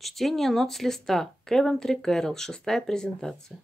Чтение нот с листа. Кевентри Кэрол. Шестая презентация.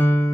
Mm-hmm.